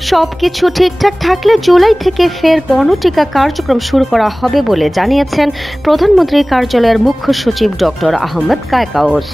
সবকিছু ঠিকঠাক থাকলে জুলাই থেকে ফের গণটিকা কার্যক্রম শুরু করা হবে বলে জানিয়েছেন প্রধানমন্ত্রী কার্যালয়ের মুখ্য সচিব ডক্টর আহমদ কায়কাউস।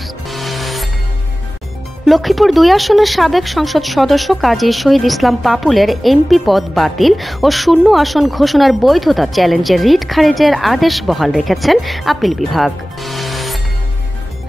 লক্ষ্মীপুর দুই আসনের সাবেক সংসদ সদস্য কাজী শহীদ ইসলাম পাপুলের এমপি পদ বাতিল ও শূন্য আসন ঘোষণার বৈধতা চ্যালেঞ্জে রিট খারিজের আদেশ বহাল রেখেছেন আপিল বিভাগ।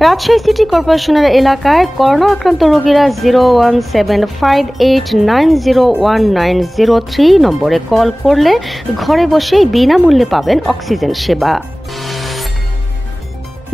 রাজশাহী সিটি কর্পোরেশনের এলাকায় করোনা আক্রান্ত রোগীরা zero one seven five eight nine zero one nine zero three নম্বরে কল করলে ঘরে বসেই বিনামূল্যে পাবেন অক্সিজেন সেবা।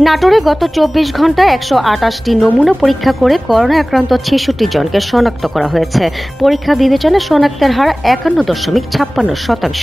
নাটোরে গত চব্বিশ ঘন্টায় একশো আটাশটি নমুনা পরীক্ষা করে করোনা আক্রান্ত ছেষট্টি জনকে শনাক্ত করা হয়েছে। পরীক্ষা বিবেচনায় শনাক্তের হার একান্ন দশমিক ছাপ্পান্ন শতাংশ।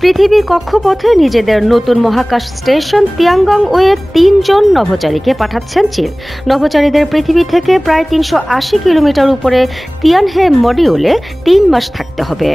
পৃথিবীর কক্ষপথে নিজেদের নতুন মহাকাশ স্টেশন তিয়াঙ্গং ওয়ে তিনজন নভোচারীকে পাঠাচ্ছেন চীন। নভোচারীদের পৃথিবী থেকে প্রায় তিনশো আশি কিলোমিটার উপরে তিয়ানহে মডিউলে তিন মাস থাকতে হবে।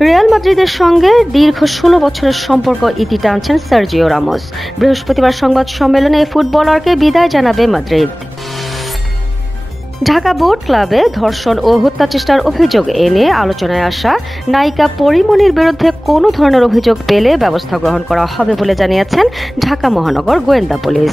রিয়াল মাদ্রিদের সঙ্গে দীর্ঘ ষোলো বছরের সম্পর্ক ইতি টানছেন সার্জিও রামোস। বৃহস্পতিবার সংবাদ সম্মেলনে ফুটবলারকে বিদায় জানাবে মাদ্রিদ। ঢাকা বোর্ড ক্লাবে ধর্ষণ ও হত্যা চেষ্টার অভিযোগ এনে আলোচনায় আসা নায়িকা পরিমণির বিরুদ্ধে কোনো ধরনের অভিযোগ পেলে ব্যবস্থা গ্রহণ করা হবে বলে জানিয়েছেন ঢাকা মহানগর গোয়েন্দা পুলিশ।